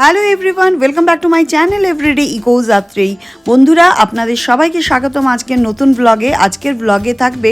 Hello everyone welcome back to my channel everyday eco Yatri বন্ধুরা, আপনাদের সবাইকে স্বাগতম আজকের নতুন ব্লগে আজকের ব্লগে থাকবে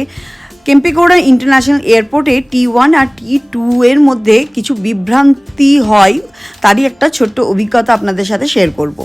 কেম্পেগৌড়া ইন্টারন্যাশনাল এয়ারপোর্টে টি ওয়ান আর টি টু এর মধ্যে কিছু বিভ্রান্তি হয়, তারই একটা ছোট্ট অভিজ্ঞতা আপনাদের সাথে শেয়ার করব।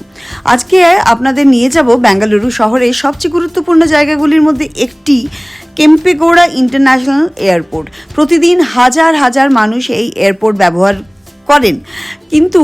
আজকে আপনাদের নিয়ে যাব বেঙ্গালুরু শহরের সবচেয়ে গুরুত্বপূর্ণ জায়গাগুলির মধ্যে একটি কেম্পেগৌড়া ইন্টারন্যাশনাল এয়ারপোর্ট প্রতিদিন হাজার হাজার মানুষ এই এয়ারপোর্ট ব্যবহার করেন। কিন্তু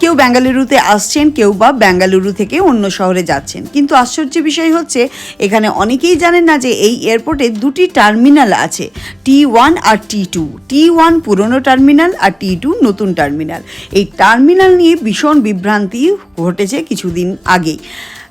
কেউ বেঙ্গালুরুতে আসছেন, কেউ বা বেঙ্গালুরু থেকে অন্য শহরে যাচ্ছেন। কিন্তু আশ্চর্য বিষয় হচ্ছে, এখানে অনেকেই জানেন না যে এই এয়ারপোর্টে দুটি টার্মিনাল আছে, টি ওয়ান আর টি টু। টি ওয়ান পুরনো টার্মিনাল আর টি টু নতুন টার্মিনাল। এই টার্মিনাল নিয়ে ভীষণ বিভ্রান্তি ঘটেছে কিছুদিন আগেই।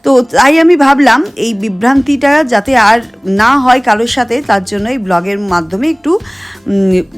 তো তাই আমি ভাবলাম এই বিভ্রান্তিটা যাতে আর না হয় কারোর সাথে, তার জন্য এই ব্লগের মাধ্যমে একটু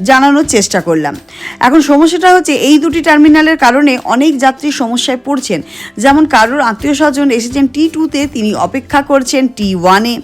জানানোর চেষ্টা করলাম। এখন সমস্যাটা হচ্ছে এই দুটি টার্মিনালের কারণে অনেক যাত্রী সমস্যায় পড়ছেন। যেমন কারোর আত্মীয় স্বজন এসেছেন টি টুতে, তিনি অপেক্ষা করছেন টি ওয়ানে।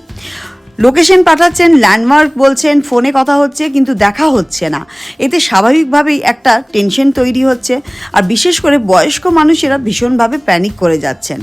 লোকেশন পাঠাচ্ছেন, ল্যান্ডমার্ক বলছেন, ফোনে কথা হচ্ছে, কিন্তু দেখা হচ্ছে না। এতে স্বাভাবিকভাবেই একটা টেনশন তৈরি হচ্ছে। আর বিশেষ করে বয়স্ক মানুষেরা ভীষণভাবে প্যানিক করে যাচ্ছেন।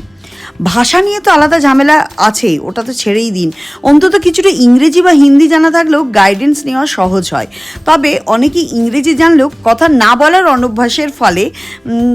ভাষা নিয়ে তো আলাদা ঝামেলা আছেই, ওটা তো ছেড়েই দিন। অন্তত কিছুটা ইংরেজি বা হিন্দি জানা থাকলেও গাইডেন্স নেওয়া সহজ হয়। তবে অনেকেই ইংরেজি জানলেও কথা না বলার অনভ্যাসের ফলে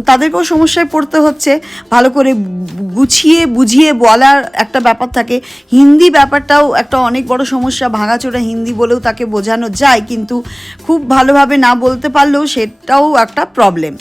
তাদেরকেও সমস্যায় পড়তে হচ্ছে। ভালো করে গুছিয়ে, বুঝিয়ে বলার একটা ব্যাপার থাকে। হিন্দি ব্যাপারটাও একটা অনেক বড় সমস্যা। ভাঙাচোরা হিন্দি বলেও তাকে বোঝানো যায়, কিন্তু খুব ভালোভাবে না বলতে পারলেও সেটাও একটা প্রবলেম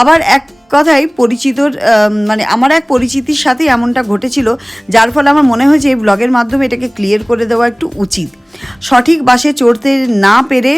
আবার এক কথাই পরিচিতর আম, মানে আমার এক পরিচিতির সাথে এমনটা ঘটেছিল যার ফলে আমার মনে হয়েছে এই ব্লগের মাধ্যমে এটাকে ক্লিয়ার করে দেওয়া একটু উচিত। সঠিক বাসে চড়তে না পেরে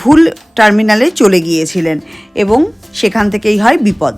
ভুল টার্মিনালে চলে গিয়েছিলেন এবং সেখান থেকেই হয় বিপদ।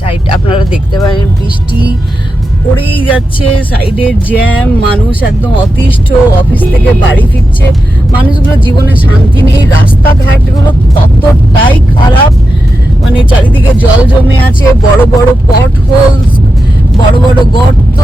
সাইড আপনারা দেখতে পারেন বৃষ্টি পড়েই যাচ্ছে সাইডের জ্যাম মানুষ একদম অতিষ্ঠ অফিস থেকে বাড়ি ফিরছে। মানুষগুলো জীবনে শান্তি নেই রাস্তাঘাটগুলো ততটাই খারাপ। মানে চারিদিকে জল জমে আছে, বড় বড় পট হোলস বড় বড় গর্ত,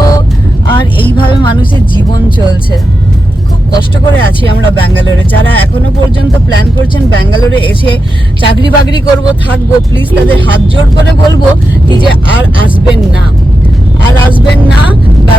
আর এইভাবে মানুষের জীবন চলছে। খুব কষ্ট করে আছি আমরা ব্যাঙ্গালোরে। যারা এখনও পর্যন্ত প্ল্যান করছেন ব্যাঙ্গালোরে এসে চাকরি বাকরি করব, থাকব প্লিজ তাদের হাত জোড় করে বলব কি যে আর আসবেন না। আর আসবেন না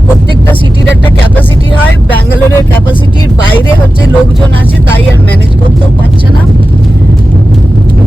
প্রত্যেকটা সিটির একটা ক্যাপাসিটি হয়। ব্যাঙ্গালোরের ক্যাপাসিটির বাইরে হচ্ছে লোকজন আছে, তাই আর ম্যানেজ করতেও পারছে না।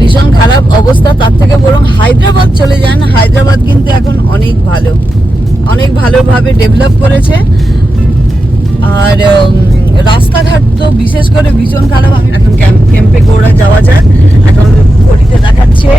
ভীষণ খারাপ অবস্থা, তার থেকে বরং হায়দ্রাবাদ চলে যান। হায়দ্রাবাদ কিন্তু এখন অনেক ভালো। অনেক ভালোভাবে ডেভেলপ করেছে। আর রাস্তাঘাট তো বিশেষ করে ভীষণ খারাপ। আমি এখন ক্যাম্প ক্যাম্পে গোড়া যাওয়া যায় এখন ঘড়িতে দেখাচ্ছে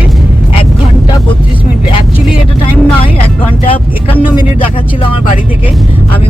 এক ঘণ্টা বত্রিশ মিনিট। অ্যাকচুয়ালি এটা টাইম নয়, এক ঘণ্টা একান্ন মিনিট দেখাচ্ছিল আমার বাড়ি থেকে। আমি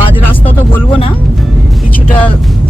মাঝ রাস্তা তো বলব না। কিছুটা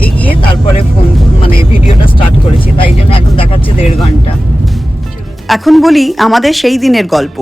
এগিয়ে তারপরে ফোন মানে ভিডিওটা স্টার্ট করেছি তাই জন্য এখন দেখাচ্ছে দেড় ঘণ্টা। এখন বলি আমাদের সেই দিনের গল্প।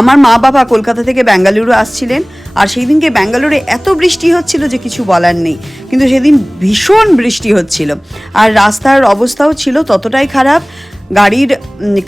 আমার মা বাবা কলকাতা থেকে ব্যাঙ্গালুরু আসছিলেন আর সেই দিনকে ব্যাঙ্গালোরে এত বৃষ্টি হচ্ছিল যে কিছু বলার নেই। কিন্তু সেদিন ভীষণ বৃষ্টি হচ্ছিল আর রাস্তার অবস্থাও ছিল ততটাই খারাপ। গাড়ির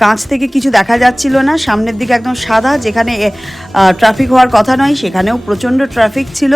কাঁচ থেকে কিছু দেখা যাচ্ছিল না। সামনের দিকে একদম সাদা যেখানে ট্রাফিক হওয়ার কথা নয়, সেখানেও প্রচণ্ড ট্রাফিক ছিল।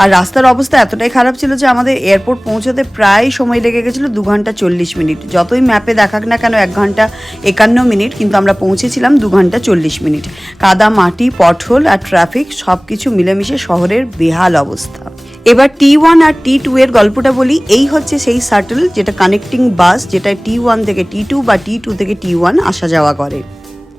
আর রাস্তার অবস্থা এতটাই খারাপ ছিল যে আমাদের এয়ারপোর্ট পৌঁছতে প্রায় সময় লেগে গেছিল দু ঘণ্টা চল্লিশ মিনিট। যতই ম্যাপে দেখাক না কেন, এক ঘণ্টা একান্ন মিনিট, কিন্তু আমরা পৌঁছেছিলাম দু ঘণ্টা চল্লিশ মিনিট। কাদা, মাটি পটহোল আর ট্রাফিক সব কিছু মিলেমিশে শহরের বেহাল অবস্থা। এবার টি ওয়ান আর টি টু এর গল্পটা বলি। এই হচ্ছে সেই শাটল যেটা কানেক্টিং বাস যেটা টি ওয়ান থেকে টি টু বা টি টু থেকে টি ওয়ান আসা যাওয়া করে।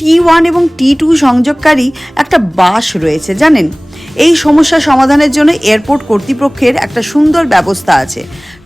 টি ওয়ান এবং টি টু সংযোগকারী একটা বাস রয়েছে, জানেন? এই সমস্যা সমাধানের জন্য এয়ারপোর্ট কর্তৃপক্ষের একটা সুন্দর ব্যবস্থা আছে।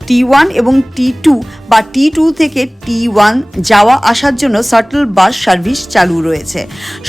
টি ওয়ান এবং টি টু বা টি টু থেকে টি ওয়ান যাওয়া আসার জন্য শাটল বাস সার্ভিস চালু রয়েছে।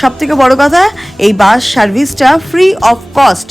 সবথেকে বড় কথা, এই বাস সার্ভিসটা ফ্রি অফ কস্ট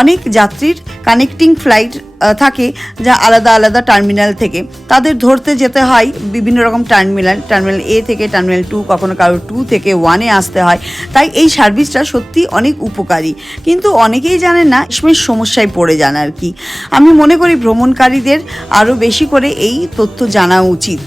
অনেক যাত্রীর কানেক্টিং ফ্লাইট থাকে যা আলাদা আলাদা টার্মিনাল থেকে। তাদের ধরতে যেতে হয় বিভিন্ন রকম টার্মিনাল টার্মিনাল এ থেকে টার্মিনাল টু কখনো কারও টু থেকে ওয়ানে আসতে হয়। তাই এই সার্ভিসটা সত্যি অনেক উপকারী। কিন্তু অনেকেই জানেন না শেষমেশ সমস্যায় পড়ে যান আর কি। আমি মনে করি ভ্রমণকারীদের আরও বেশি করে এই তথ্য জানা উচিত।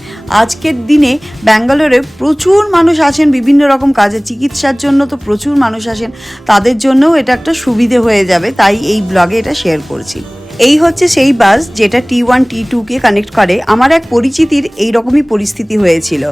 আজকের দিনে ব্যাঙ্গালোরে প্রচুর মানুষ আছেন, বিভিন্ন রকম কাজে চিকিৎসার জন্য তো প্রচুর মানুষ আসেন। তাদের জন্যও এটা একটা সুবিধে হয়ে যাবে, তাই এই ব্লগে এটা শেয়ার করছি। এই হচ্ছে সেই বাস যেটা টি ওয়ান টি টুকে কানেক্ট করে। আমার এক পরিচিতির এই রকমই পরিস্থিতি হয়েছিল।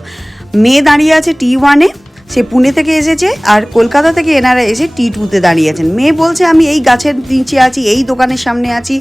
মেয়ে দাঁড়িয়ে আছে টি ওয়ানে সে পুনে থেকে এসেছে আর কলকাতা থেকে এনারা এসে টি টুতে দাঁড়িয়েছেন মেয়ে বলছে, আমি এই গাছের নিচে আছি, এই দোকানের সামনে আছি,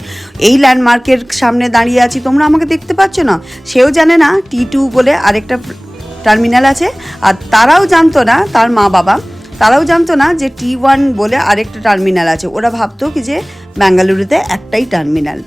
এই ল্যান্ডমার্কের সামনে দাঁড়িয়ে আছি। তোমরা আমাকে দেখতে পাচ্ছ না? সেও জানে না টি টু বলে আরেকটা টার্মিনাল আছে আর তারাও জানতো না, তার মা বাবা, তারাও জানতো না যে টি ওয়ান বলে আরেকটা টার্মিনাল আছে। ওরা ভাবতো কি যে ব্যাঙ্গালুরুতে একটাই টার্মিনাল।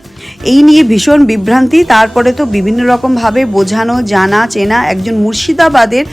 এই নিয়ে ভীষণ বিভ্রান্তি, তারপরে তো বিভিন্ন রকমভাবে বোঝানো, জানা, চেনা একজন মুর্শিদাবাদের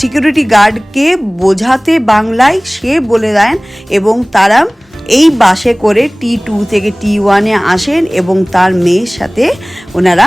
সিকিউরিটি গার্ডকে বোঝাতে বাংলায় সে বলে দেন এবং তারা এই বাসে করে টি টু থেকে টি ওয়ানে আসেন এবং তার মেয়ের সাথে ওনারা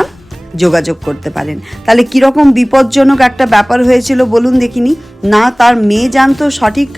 যোগাযোগ করতে পারেন। তাহলে কীরকম বিপজ্জনক একটা ব্যাপার হয়েছিল বলুন দেখিনি? না তার মেয়ে জানতো সঠিক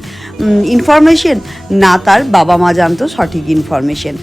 ইনফরমেশন না তার বাবা মা জানতো সঠিক ইনফরমেশন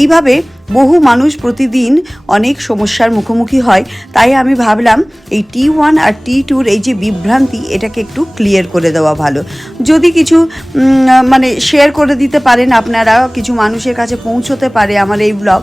এইভাবে বহু মানুষ প্রতিদিন অনেক সমস্যার মুখোমুখি হয়। তাই আমি ভাবলাম এই টি ওয়ান আর টি টুর এই যে বিভ্রান্তি, এটাকে একটু ক্লিয়ার করে দেওয়া ভালো। যদি কিছু মানে শেয়ার করে দিতে পারেন আপনারা, কিছু মানুষের কাছে পৌঁছতে পারে আমার এই ব্লগ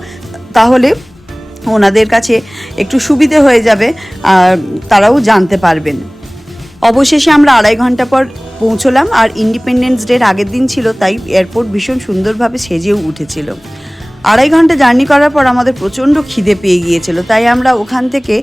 তাহলে ওনাদের কাছে একটু সুবিধে হয়ে যাবে, আর তারাও জানতে পারবেন। অবশেষে আমরা আড়াই ঘণ্টা পর পৌঁছলাম আর ইন্ডিপেন্ডেন্স ডের আগের দিন ছিল, তাই এয়ারপোর্ট ভীষণ সুন্দরভাবে সেজেও উঠেছিল। আড়াই ঘণ্টা জার্নি করার পর আমাদের প্রচণ্ড খিদে পেয়ে গিয়েছিল, তাই আমরা ওখান থেকে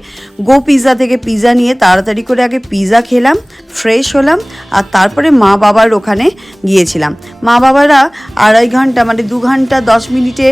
গো পিৎজা থেকে পিৎজা নিয়ে তাড়াতাড়ি করে আগে পিৎজা খেলাম ফ্রেশ হলাম আর তারপরে মা বাবার ওখানে গিয়েছিলাম। মা বাবারা আড়াই ঘণ্টা মানে দু ঘণ্টা দশ মিনিটে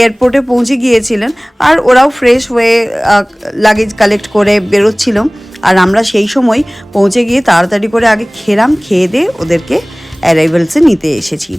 এয়ারপোর্টে পৌঁছে গিয়েছিলেন আর ওরাও ফ্রেশ হয়ে লাগেজ কালেক্ট করে বেরোচ্ছিল। আর আমরা সেই সময় পৌঁছে গিয়ে তাড়াতাড়ি করে আগে খেলাম, খেয়ে দিয়ে ওদেরকে অ্যারাইভেলসে নিতে এসেছি।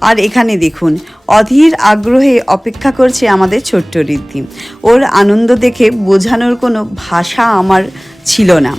আর এখানে দেখুন, অধীর আগ্রহে অপেক্ষা করছে আমাদের ছোট্ট ঋদ্ধি। ওর আনন্দ দেখে বোঝানোর কোনো ভাষা আমার ছিল না।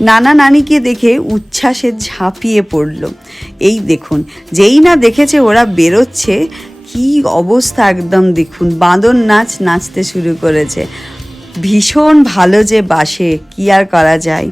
নানা নানিকে দেখে উচ্ছ্বাসে ঝাঁপিয়ে পড়ল। এই দেখুন, যেই না দেখেছে ওরা বেরোচ্ছে, কি অবস্থা একদম দেখুন, বাঁদর নাচ নাচতে শুরু করেছে। ভীষণ ভালো যে বাসে, কি আর করা যায়?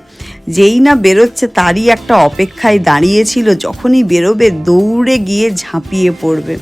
যেই না বেরোচ্ছে তারই একটা অপেক্ষায় দাঁড়িয়েছিল, যখনই বেরোবে দৌড়ে গিয়ে ঝাঁপিয়ে পড়বে।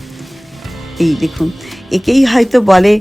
এই দেখুন, একেই হয়তো বলে,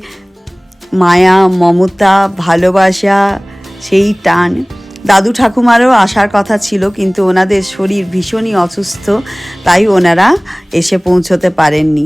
মায়া, মমতা, ভালোবাসা, সেই টান। দাদু ঠাকুমারও আসার কথা ছিল, কিন্তু ওনাদের শরীর ভীষণই অসুস্থ, তাই ওনারা এসে পৌঁছতে পারেননি।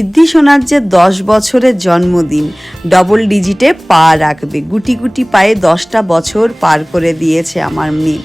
ঋদ্ধি সোনার যে দশ বছরের জন্মদিন ডবল ডিজিটে পা রাখবে। গুটি গুটি পায়ে দশটা বছর পার করে দিয়েছে আমার মেয়ে।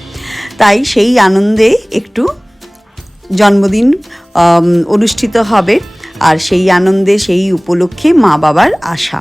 তাই সেই আনন্দে একটু জন্মদিন অনুষ্ঠিত হবে, আর সেই আনন্দে, সেই উপলক্ষে মা বাবার আশা।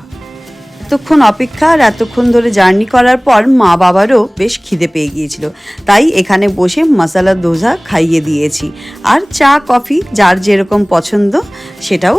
এতক্ষণ অপেক্ষা আর এতক্ষণ ধরে জার্নি করার পর মা বাবারও বেশ খিদে পেয়ে গিয়েছিল। তাই এখানে বসে মশালা দোসা খাইয়ে দিয়েছি। আর চা, কফি, যার যেরকম পছন্দ, সেটাও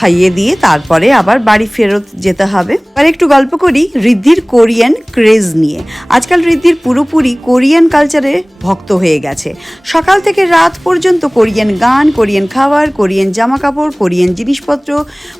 খাইয়ে দিয়ে তারপরে আবার বাড়ি ফেরত যেতে হবে। আর একটু গল্প করি ঋদ্ধির কোরিয়ান ক্রেজ নিয়ে। আজকাল ঋদ্ধির পুরোপুরি কোরিয়ান কালচারে ভক্ত হয়ে গেছে। সকাল থেকে রাত পর্যন্ত কোরিয়ান গান, কোরিয়ান খাবার, কোরিয়ান জামা কাপড় কোরিয়ান জিনিসপত্র,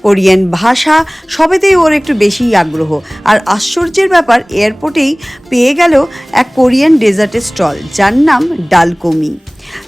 কোরিয়ান ভাষা, সবেতেই ওর একটু বেশিই আগ্রহ। আর আশ্চর্যের ব্যাপার, এয়ারপোর্টেই পেয়ে গেল এক কোরিয়ান ডেজার্টের স্টল, যার নাম ডালকমি।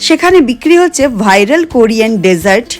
সেখানে বিক্রি হচ্ছে ভাইরাল কোরিয়ান ডেজার্ট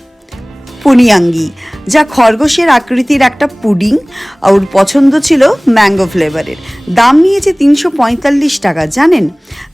পুনিয়াঙ্গি, যা খরগোশের আকৃতির একটা পুডিং ওর পছন্দ ছিল ম্যাঙ্গো ফ্লেভারের। দাম নিয়েছে তিনশো পঁয়তাল্লিশ টাকা, জানেন?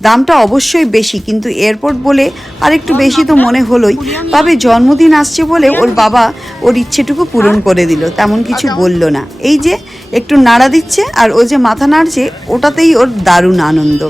দামটা অবশ্যই বেশি, কিন্তু এয়ারপোর্ট বলে আর একটু বেশি তো মনে হলোই। তবে জন্মদিন আসছে বলে ওর বাবা ওর ইচ্ছেটুকু পূরণ করে দিল, তেমন কিছু বলল না। এই যে, একটু নাড়া দিচ্ছে, আর ও যে মাথা নাড়ছে, ওটাতেই ওর দারুণ আনন্দ।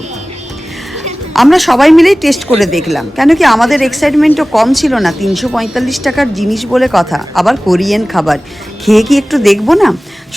আমরা সবাই মিলেই টেস্ট করে দেখলাম। কেন কি আমাদের এক্সাইটমেন্টও কম ছিল না, তিনশো পঁয়তাল্লিশ টাকার জিনিস বলে কথা, আবার কোরিয়ান খাবার। খেয়ে কি একটু দেখব না?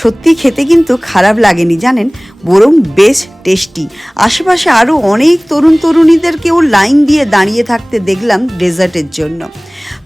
সত্যি খেতে কিন্তু খারাপ লাগেনি, জানেন? বরং বেশ টেস্টি আশেপাশে আরও অনেক তরুণ তরুণীদেরকেও লাইন দিয়ে দাঁড়িয়ে থাকতে দেখলাম ডেজার্টের জন্য।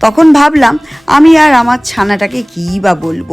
তখন ভাবলাম, আমি আর আমার ছানাটাকে কী বা বলব?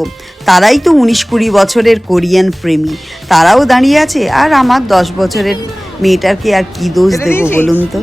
তারাই তো উনিশ কুড়ি বছরের কোরিয়ান প্রেমী। তারাও দাঁড়িয়ে আছে আর আমার দশ বছরের মেয়েটাকে আর কি দোষ দেবো বলুন তো.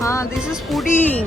হ্যাঁ দিস ইজ পুডিং.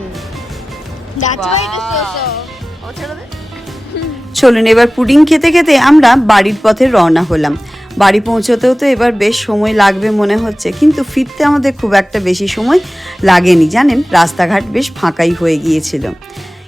চলুন এবার পুডিং খেতে খেতে আমরা বাড়ির পথে রওনা হলাম। বাড়ি পৌঁছতেও তো এবার বেশ সময় লাগবে মনে হচ্ছে কিন্তু ফিরতে আমাদের খুব একটা বেশি সময় লাগেনি জানেন? রাস্তাঘাট বেশ ফাঁকাই হয়ে গিয়েছিল।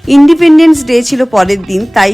ইন্ডিপেন্ডেন্স ডে ছিল পরের দিন, তাই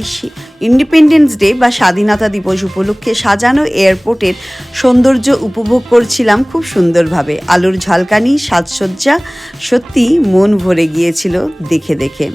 ইন্ডিপেন্ডেন্স ডে বা স্বাধীনতা দিবস উপলক্ষে সাজানো এয়ারপোর্টের সৌন্দর্য উপভোগ করছিলাম খুব সুন্দরভাবে। আলোর ঝলকানি, সাজসজ্জা সত্যি মন ভরে গিয়েছিল দেখে দেখে।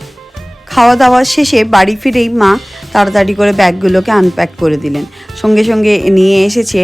খাওয়া দাওয়া শেষে বাড়ি ফিরেই মা তাড়াতাড়ি করে ব্যাগগুলোকে আনপ্যাক করে দিলেন। সঙ্গে সঙ্গে নিয়ে এসেছে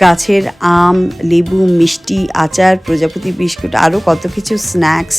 গাছের আম, লেবু, মিষ্টি, আচার, প্রজাপতি বিস্কুট আরও কত কিছু স্ন্যাক্স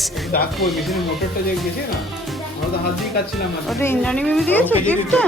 ওটা ইন্দ্রাণী মিমি দিয়েছে গিফটটা।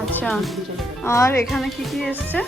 আচ্ছা। আর এখানে কি কি এসছে?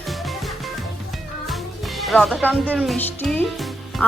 রাধাকান্তের মিষ্টি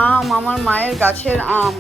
আম আমার মায়ের গাছের আম।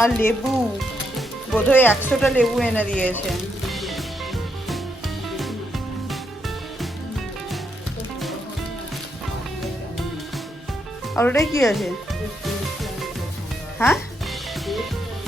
আর লেবু। বোধহয় একশোটা লেবু এনে দিয়েছে। আর ওটাই কি আছে? হ্যাঁ?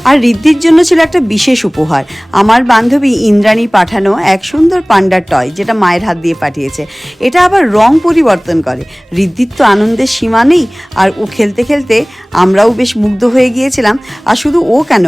আর ঋদ্ধির জন্য ছিল একটা বিশেষ উপহার। আমার বান্ধবী ইন্দ্রাণী পাঠানো এক সুন্দর পান্ডার টয় যেটা মায়ের হাত দিয়ে পাঠিয়েছে। এটা আবার রং পরিবর্তন করে। ঋদ্ধির তো আনন্দের সীমা নেই, আর ও খেলতে খেলতে আমরাও বেশ মুগ্ধ হয়ে গিয়েছিলাম। আর শুধু ও কেন,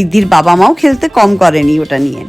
ঋদ্ধির বাবা মাও খেলতে কম করেনি ওটা নিয়ে।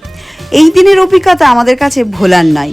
এই দিনের অভিজ্ঞতা আমাদের কাছে ভোলার নাই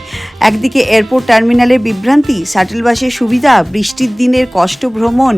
একদিকে এয়ারপোর্ট টার্মিনালের বিভ্রান্তি শাটেল বাসের সুবিধা, বৃষ্টির দিনের কষ্ট ভ্রমণ,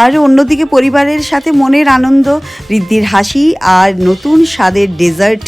আর অন্যদিকে পরিবারের সাথে মনের আনন্দ ঋদ্ধির হাসি, আর নতুন স্বাদের ডেজার্ট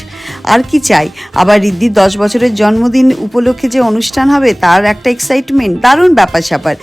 আর কি চাই? আবার ঋদ্ধির দশ বছরের জন্মদিন উপলক্ষে যে অনুষ্ঠান হবে, তার একটা এক্সাইটমেন্ট দারুণ ব্যাপার স্যাপার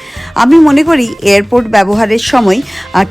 আমি মনে করি এয়ারপোর্ট ব্যবহারের সময়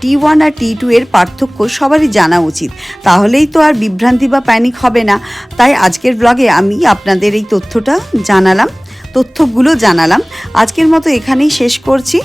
টি ওয়ান আর টি টু এর পার্থক্য সবারই জানা উচিত। তাহলেই তো আর বিভ্রান্তি বা প্যানিক হবে না। তাই আজকের ব্লগে আমি আপনাদের এই তথ্যটা জানালাম, তথ্যগুলো জানালাম। আজকের মতো এখানেই শেষ করছি।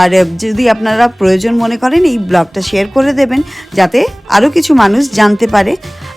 আর যদি আপনারা প্রয়োজন মনে করেন, এই ব্লগটা শেয়ার করে দেবেন, যাতে আরও কিছু মানুষ জানতে পারে।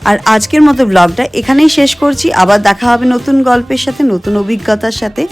আর আজকের মতো ব্লগটা এখানেই শেষ করছি। আবার দেখা হবে নতুন গল্পের সাথে নতুন অভিজ্ঞতার সাথে।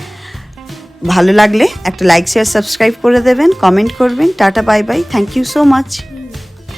ভালো লাগলে একটা লাইক শেয়ার সাবস্ক্রাইব করে দেবেন কমেন্ট করবেন। Tata bye bye thank you so much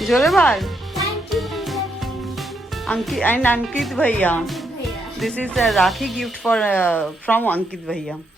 জোরে বল Ankit ভাইয়া। Ankit is This is a Rakhi gift for. Uh,